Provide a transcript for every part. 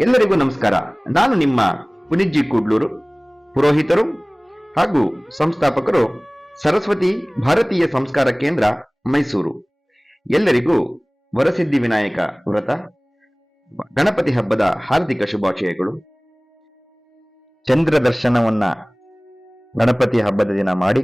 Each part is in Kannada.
ಎಲ್ಲರಿಗೂ ನಮಸ್ಕಾರ. ನಾನು ನಿಮ್ಮ ಪುನಿಜ್ಜಿ ಕೂಡ್ಲೂರು. ಪುರೋಹಿತರು ಹಾಗೂ ಸಂಸ್ಥಾಪಕರು ಸರಸ್ವತಿ ಭಾರತೀಯ ಸಂಸ್ಕಾರ ಕೇಂದ್ರ ಮೈಸೂರು. ಎಲ್ಲರಿಗೂ ವರಸಿದ್ಧಿ ವಿನಾಯಕ ವ್ರತ, ಗಣಪತಿ ಹಬ್ಬದ ಹಾರ್ದಿಕ ಶುಭಾಶಯಗಳು. ಚಂದ್ರ ದರ್ಶನವನ್ನ ಗಣಪತಿ ಹಬ್ಬದ ದಿನ ಮಾಡಿ,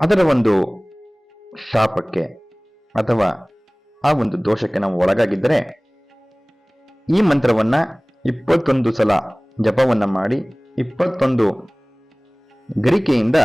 ಅದರ ಒಂದು ಶಾಪಕ್ಕೆ ಅಥವಾ ಆ ಒಂದು ದೋಷಕ್ಕೆ ನಾವು ಒಳಗಾಗಿದ್ದರೆ ಈ ಮಂತ್ರವನ್ನ ಇಪ್ಪತ್ತೊಂದು ಸಲ ಜಪವನ್ನ ಮಾಡಿ ಇಪ್ಪತ್ತೊಂದು ಗರಿಕೆಯಿಂದ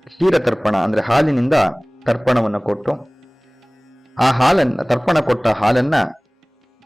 ಕ್ಷೀರ ತರ್ಪಣ, ಅಂದ್ರೆ ಹಾಲಿನಿಂದ ತರ್ಪಣವನ್ನು ಕೊಟ್ಟು, ಆ ಹಾಲನ್ನ, ತರ್ಪಣ ಕೊಟ್ಟ ಹಾಲನ್ನ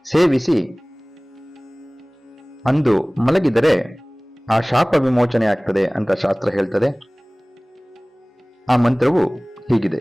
ಸೇವಿಸಿ ಅಂದು ಮಲಗಿದರೆ ಆ ಶಾಪ ವಿಮೋಚನೆ ಆಗ್ತದೆ ಅಂತ ಶಾಸ್ತ್ರ ಹೇಳ್ತದೆ. ಆ ಮಂತ್ರವು ಹೀಗಿದೆ.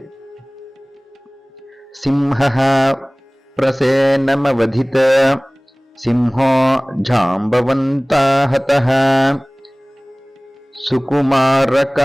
ಸಿಂಹ ಪ್ರಸೇನಮವಧಿತ ಸಿಂಹೋ ಜಾಂಬವಂತ ಹತಃ ಸುಕುಮಾರಕಮೋರೋದಿಹಿ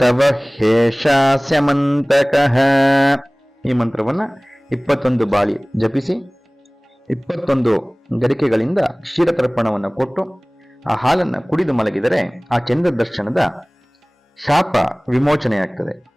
ತವ ಹೇಷಾಸ್ಯಮಂತಕಃ ಈ ಮಂತ್ರವನ್ನ ಇಪ್ಪತ್ತೊಂದು ಬಾಳಿ ಜಪಿಸಿ, ಇಪ್ಪತ್ತೊಂದು ಗರಿಕೆಗಳಿಂದ ಕ್ಷೀರತರ್ಪಣವನ್ನು ಕೊಟ್ಟು, ಆ ಹಾಲನ್ನು ಕುಡಿದು ಮಲಗಿದರೆ ಆ ಚಂದ್ರ ದರ್ಶನದ ಶಾಪ ವಿಮೋಚನೆಯಾಗ್ತದೆ.